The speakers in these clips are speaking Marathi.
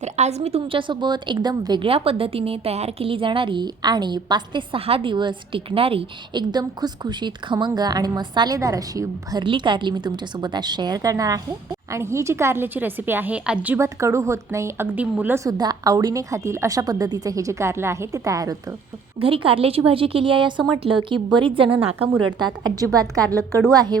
तर आज मी तुमच्यासोबत एकदम वेगळ्या पद्धतीने तयार केली जाणारी आणि पाच ते सहा दिवस टिकणारी एकदम खुसखुशीत खमंग आणि मसालेदार अशी भरली कारली मी तुमच्यासोबत आज शेअर करणार आहे. आणि ही जी कारल्याची रेसिपी आहे अजिबात कडू होत नाही अगदी मुलंसुद्धा आवडीने खातील अशा पद्धतीचं हे जे कारलं आहे ते तयार होतं. घरी कारल्याची भाजी केली आहे असं म्हटलं की बरीच जणं नाका मुरडतात अजिबात कारलं कडू आहे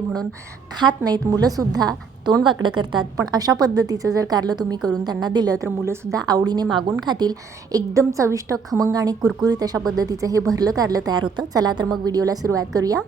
म्हणून खात नाहीत मुलंसुद्धा. तोंड वाकडं करतात. पण अशा पद्धतीचं जर कारलं तुम्ही करून त्यांना दिलं तर मुलंसुद्धा आवडीने मागून खातील. एकदम चविष्ट खमंग आणि कुरकुरीत अशा पद्धतीचं हे भरलं कारलं तयार होतं. चला तर मग व्हिडिओला सुरुवात करूया.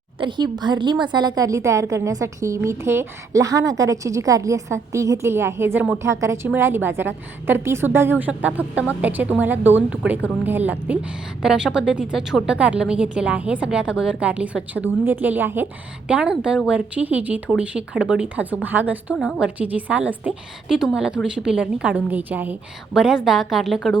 तर ही भरली मसाला कारली तयार करण्यासाठी मी इथे लहान आकाराची जी कारली असतात ती घेतलेली आहे. जर मोठ्या आकाराची मिळाली बाजारात तर तीसुद्धा घेऊ शकता. फक्त मग त्याचे तुम्हाला दोन तुकडे करून घ्यायला लागतील. तर अशा पद्धतीचं छोटं कारलं मी घेतलेलं आहे. सगळ्यात अगोदर कारली स्वच्छ धुवून घेतलेली आहेत. त्यानंतर वरची ही जी थोडीशी खडबडीत हा जो भाग असतो ना वरची जी साल असते ती तुम्हाला थोडीशी पिलरनी काढून घ्यायची आहे. बऱ्याचदा कारलं कडू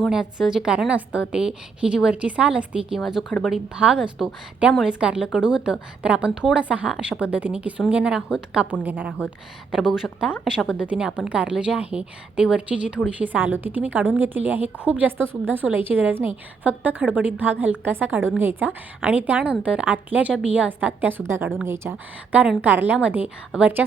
होण्याचं जे कारण असतं ते ही जी वरची साल असती किंवा जो खडबडीत भाग असतो त्यामुळेच कारलं कडू होतं. तर आपण थोडासा हा अशा पद्धतीने किसून घेणार आहोत कापून घेणार आहोत. तर बघू शकता अशा पद्धतीने आपण कारलं जे आहे ते वरची जी थोडीशी साल होती ती मी काढून घेतलेली आहे. खूप जास्त सुद्धा सोलायची गरज नाही. फक्त खडबडीत भाग हलकासा काढून घ्यायचा आणि त्यानंतर आतल्या ज्या बिया असतात त्यासुद्धा काढून घ्यायच्या. कारण कारल्यामध्ये वरच्या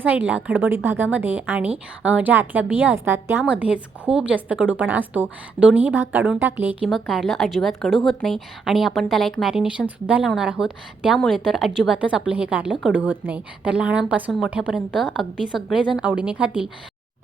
साईडला खडबडीत भागामध्ये आणि ज्या आतल्या बिया असतात त्यामध्येच खूप जास्त कडूपणा असतो. दोन्ही भाग काढून टाकले की मग कारलं अजिबात कडू होत नाही आणि आपण त्याला एक मॅरिनेशनसुद्धा लावणार आहोत. त्यामुळे तर अजिबातच आपलं हे कारलं कडू होत नाही. तर लहानांपासून मोठ्यापर्यंत अगदी सगळेजण आवडीने खातील.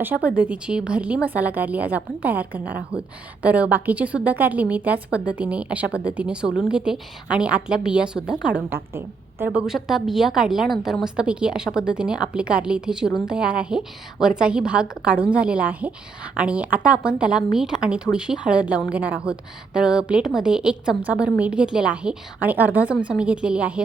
अशा पद्धतीची भरली मसाला कारली आज आपण तयार करणार आहोत. तर बाकीची सुद्धा कारली मी त्याच पद्धतीने अशा पद्धतीने सोलून घेते आणि आतल्या बियासुद्धा काढून टाकते. तर बघू शकता बिया काढल्यानंतर मस्तपैकी अशा पद्धतीने आपली कारली इथे चिरून तयार आहे. वरचाही भाग काढून झालेला आहे आणि आता आपण त्याला मीठ आणि थोडीशी हळद लावून घेणार आहोत. तर प्लेटमध्ये एक चमचाभर मीठ घेतलेला आहे आणि अर्धा चमचा मी घेतलेली आहे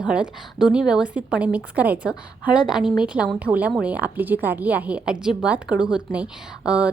हळद. दोन्ही व्यवस्थितपणे मिक्स करायचं. हळद आणि मीठ लावून ठेवल्यामुळे आपली जी कारली आहे अजिबात कडू होत नाही.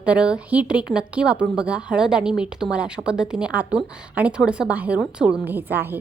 तर ही ट्रिक नक्की वापरून बघा. हळद आणि मीठ तुम्हाला अशा पद्धतीने आतून आणि थोडंसं बाहेरून चोळून घ्यायचं आहे.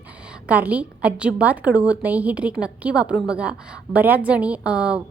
कारली अजिबात कडू होत नाही. ही ट्रिक नक्की वापरून बघा. बऱ्याच जणी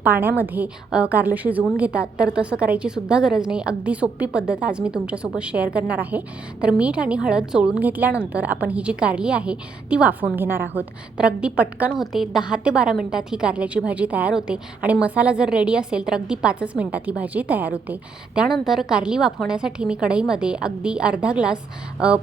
पाण्यामध्ये कारलं शिजवून घेतात. तर तसं करायची सुद्धा गरज नाही. अगदी सोपी पद्धत आज मी तुमच्यासोबत शेअर करणार आहे. तर मीठ आणि हळद चोळून घेतल्यानंतर आपण ही जी कारली आहे ती वाफवून घेणार आहोत. तर अगदी पटकन होते. दहा ते बारा मिनटात ही कारल्याची भाजी तयार होते. आणि मसाला जर रेडी असेल तर अगदी पाचच मिनटात ही भाजी तयार होते. त्यानंतर कारली वाफवण्यासाठी मी कढईमध्ये अगदी अर्धा ग्लास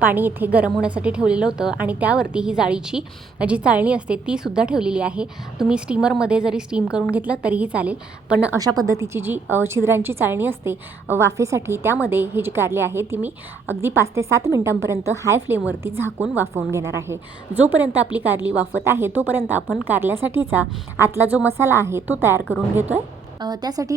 पाणी इथे गरम होण्यासाठी ठेवलेलं होतं. आणि त्यावरती ही जाळीची जी चाळणी असते ती सुद्धा ठेवलेली आहे. तुम्ही स्टीमरमध्ये जरी स्टीम करून घेतलं तरीही चालेल. पण अशा पद्धतीची जी छिद्रांची चाळणी असते वाफेसाठी त्यामध्ये हे जी कारली आहे ती मी अगदी पाच ते सात मिनटांपर्यंत हाय फ्लेमवरती झाकून वाफवून घेणार आहे. जोपर्यंत आपली कारली वाफत आहे तोपर्यंत आपण कारल्यासाठीचा आतला जो मसाला आहे तो तयार करून घेतो आहे त्यासाठी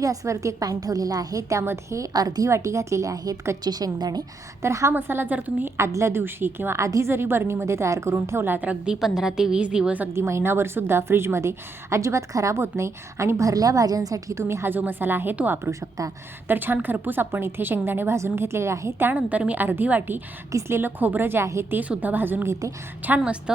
गॅसवरती एक पॅन ठेवलेला आहे. त्यामध्ये अर्धी वाटी घातलेले आहेत कच्चे शेंगदाणे. तर हा मसाला जर तुम्ही आदल्या दिवशी किंवा आधी जरी बर्नीमध्ये तयार करून ठेवला तर अगदी पंधरा ते वीस दिवस अगदी महिनाभरसुद्धा फ्रीजमध्ये अजिबात खराब होत नाही आणि भरल्या भाज्यांसाठी तुम्ही हा जो मसाला आहे तो वापरू शकता. तर छान खरपूस आपण इथे शेंगदाणे भाजून घेतलेले आहे. त्यानंतर मी अर्धी वाटी किसलेलं खोबरं जे आहे ते सुद्धा भाजून घेते. छान मस्त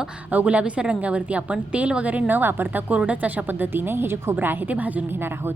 गुलाबीसर रंगावरती आपण तेल वगैरे न वापरता कोरडंच अशा पद्धतीने हे जे खोबरं आहे ते भाजून घेणार आहोत.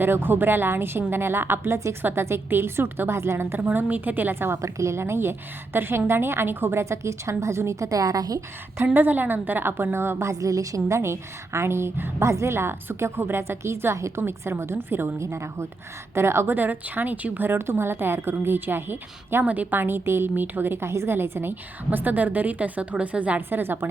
तर खोबऱ्याला आणि शेंगदाण्याला आपलंच एक स्वतःचं एक तेल सुटतं भाजल्यानंतर. म्हणून मी इथे तेलाचा वापर केलेला नाही आहे तर शेंगदाणे आणि खोबऱ्याचा केस छान भाजून इथं तयार आहे. थंड झाल्यानंतर आपण भाजलेले शेंगदाणे आणि भाजलेला सुक्या खोबऱ्याचा केस जो आहे तो मिक्सरमधून फिरवून घेणार आहोत. तर अगोदर छान याची भरड तुम्हाला तयार करून घ्यायची आहे. यामध्ये पाणी तेल मीठ वगैरे काहीच घालायचं नाही. मस्त दरदरीत असं थोडंसं जाडसरच आपण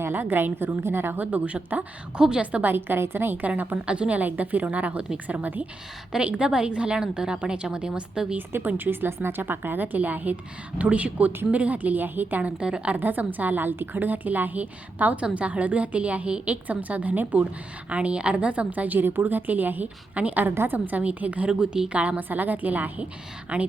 याला ग्राइंड करून घेणार आहोत. बघू शकता खूप जास्त बारीक करायचं नाही कारण आपण अजून याला एकदा फिरवणार आहोत मिक्सरमध्ये. तर एकदा बारीक झाल्यानंतर आपण याच्यामध्ये मस्त वीस ते पंचवीस लसणाच्या पाकळ्या घातलेल्या आहेत. थोडीशी कोथिंबीर घातलेली आहे. त्यानंतर अर्धा चमचा लाल तिखट घातलेला आहे. पाव चमचा हळद घातलेली आहे. एक चमचा धनेपूड आणि अर्धा चमचा जिरेपूड घातलेली आहे. आणि अर्धा चमचा मी इथे घरगुती काळा मसाला घातलेला आहे. आणि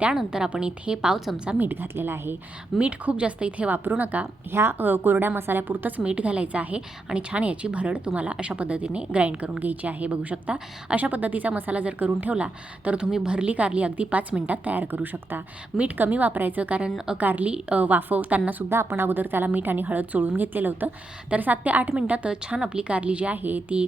त्यानंतर आपण इथे पाव चमचा मीठ घातलेला आहे. मीठ खूप जास्त इथे वापरू नका. ह्या कोरड्या मसाल्यापुरतंच मीठ घालायचं आहे. आणि छान याची भरड तुम्हाला अशा पद्धतीने ग्राइंड करून घ्यायची आहे. बघू शकता? अशा पद्धतीचा मसाला जर करून ठेवला तर तुम्ही भरली कारली अगदी पाच मिनटात तयार करू शकता. मीठ कमी वापरायचं कारण कारली वाफवतानासुद्धा आपण अगोदर त्याला मीठ आणि हळद चोळून घेतलेलं होतं. तर सात ते आठ मिनटातच छान आपली कारली जी आहे ती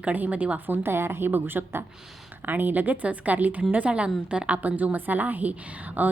कढईमध्ये वाफवून तयार आहे बघू शकता. आणि लगेचच कारली थंड झाल्यानंतर आपण जो मसाला आहे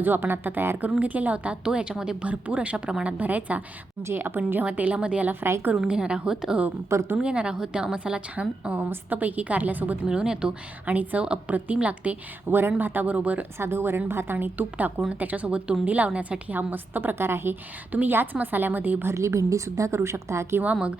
जो आपण आत्ता तयार करून घेतलेला होता तो याच्यामध्ये भरपूर अशा प्रमाणात भरायचा. म्हणजे आपण जेव्हा तेलामध्ये याला फ्राय करून घेणार आहोत परतून घेणार आहोत तेव्हा मसाला छान मस्तपैकी कारल्यासोबत मिळून येतो आणि चव अप्रतिम लागते. वरण भाताबरोबर साधं वरण भात आणि तूप टाकून त्याच्यासोबत तोंडी लावण्यासाठी हा मस्त प्रकार आहे. तुम्ही याच मसाल्यामध्ये भरली भेंडीसुद्धा करू शकता किंवा मग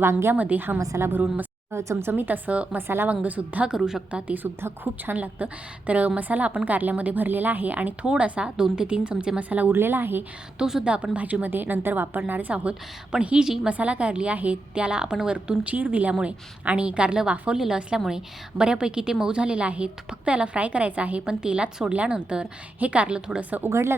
वांग्यामध्ये हा मसाला भरून मस्त चमचमीत असं मसाला वांगंसुद्धा करू शकता. ते सुद्धा खूप छान लागतं. तर मसाला आपण कारल्यामध्ये भरलेला आहे आणि थोडासा दोन ते तीन चमचे मसाला उरलेला आहे तो सुद्धा आपण भाजीमध्ये नंतर वापरणारच आहोत. पण ही जी मसाला कारली आहे त्याला आपण वरतून चीर दिल्यामुळे आणि कारलं वाफवलेलं असल्यामुळे बऱ्यापैकी ते मऊ झालेलं आहे. फक्त याला फ्राय करायचं आहे पण तेलात सोडल्यानंतर हे कारलं थोडंसं उघडलं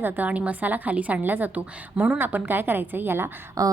जातं आणि मसाला खाली सांडला जातो. म्हणून आपण काय करायचं याला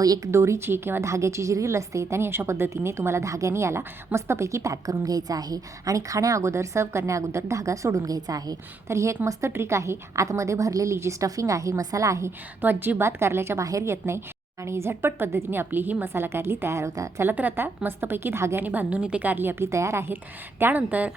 एक दोरीची किंवा धाग्याची जी रील असते त्याने अशा पद्धतीने तुम्हाला धाग्याने याला मस्तपैकी पॅक करून घ्यायचा आहे आणि खाण्या अगोदर सर्व करण्या अगोदर धागा सोडून घ्यायचा आहे. तर ही एक मस्त ट्रिक आहे. आतमध्ये भरलेली जी स्टफिंग आहे मसाला आहे तो अजिबात कारल्याच्या बाहेर येत नाही. आणि झटपट पद्धतीने आपली ही मसाला कारली तयार होतात चला तर आता मस्तपैकी धाग्याने बांधून इथे कारली आपली तयार आहेत. त्यानंतर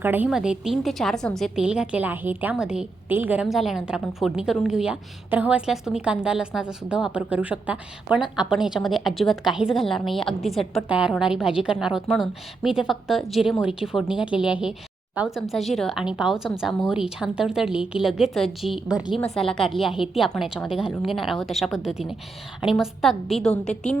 कढईमध्ये तीन ते चार चमचे तेल घातलेलं आहे. त्यामध्ये तेल गरम झाल्यानंतर आपण फोडणी करून घेऊया. तर हवं असल्यास तुम्ही कांदा लसणाचा सुद्धा वापर करू शकता. पण आपण ह्याच्यामध्ये अजिबात काहीच घालणार नाही. आहे अगदी झटपट तयार होणारी भाजी करणार आहोत. म्हणून मी इथे फक्त जिरे मोहरीची फोडणी घातलेली आहे. पाव चमचा जिरं आणि पाव चमचा मोहरी छान तडतडली की लगेचच जी भरली मसाला कारली आहे ती आपण याच्यामध्ये घालून घेणार आहोत अशा पद्धतीने. आणि मस्त अगदी दोन ते तीन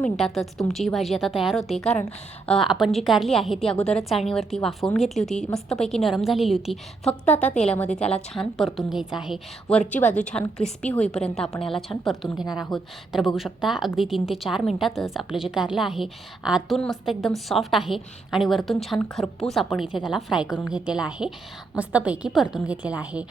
मिनटातच तुमची ही भाजी आता तयार होते. कारण आपण जी कारली आहे ती अगोदरच चाळणीवरती वाफवून घेतली होती. मस्तपैकी नरम झालेली होती. फक्त आता तेलामध्ये त्याला छान परतून घ्यायचं आहे. वरची बाजू छान क्रिस्पी होईपर्यंत आपण याला छान परतून घेणार आहोत. तर बघू शकता अगदी तीन ते चार मिनटातच आपलं जे कारलं आहे आतून मस्त एकदम सॉफ्ट आहे आणि वरतून छान खरपूस आपण इथे त्याला फ्राय करून घेतलेला आहे मस्तपैकी परतून घेतलेला आहे.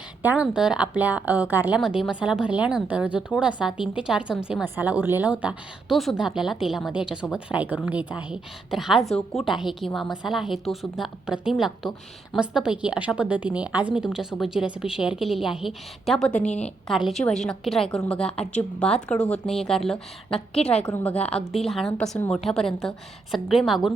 त्यानंतर आपल्या कारल्यामध्ये मसाला भरल्यानंतर जो थोडासा तीन ते चार चमचे मसाला उरलेला होता तो सुद्धा आपल्याला तेलामध्ये याच्यासोबत फ्राय करून घ्यायचा आहे. तर हा जो कूट आहे किंवा मसाला आहे तो सुद्धा अप्रतिम लागतो. मस्तपैकी अशा पद्धतीने आज मी तुमच्यासोबत जी रेसिपी शेअर केलेली आहे त्या पद्धतीने कारल्याची भाजी नक्की ट्राय करून बघा. अजिबात कडू होत नाही आहे कारलं. नक्की ट्राय करून बघा. अगदी लहानांपासून मोठ्यापर्यंत सगळे मागून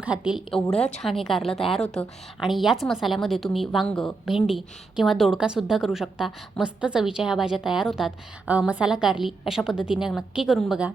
खातील. एवढं छान हे कारलं तयार होतं. आणि याच मसाल्यामध्ये तुम्ही वांग भेंडी किंवा दोडकासुद्धा करू शकता. मस्त चवीच्या ह्या भाज्या तयार होतात. मसाला कारली अशा पद्धतीने नक्की करून बघा.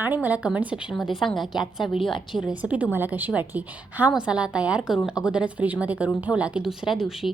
आणि मला कमेंट सेक्शनमध्ये सांगा की आजचा व्हिडिओ आजची रेसिपी तुम्हाला कशी वाटली? हा मसाला तयार करून अगोदरच फ्रीजमध्ये करून ठेवला की दुसऱ्या दिवशी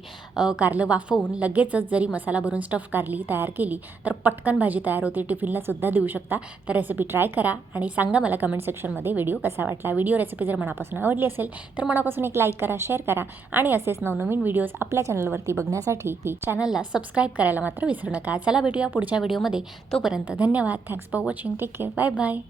कारलं वाफवून लगेचच जरी मसाला भरून स्टफ कारली तयार केली तर पटकन भाजी तयार होते. टिफिनला सुद्धा देऊ शकता. तर रेसिपी ट्राय करा आणि सांगा मला कमेंट सेक्शनमध्ये व्हिडिओ कसा वाटला. व्हिडिओ रेसिपी जर मनापासून आवडली असेल तर मनापासून एक लाईक करा शेअर करा आणि असेच नवनवीन व्हिडिओज आपल्या चॅनलवरती बघण्यासाठी चॅनलला सबस्क्राईब करायला मात्र विसरू नका. चला भेटूया पुढच्या व्हिडिओमध्ये तोपर्यंत धन्यवाद. Thanks for watching take care bye bye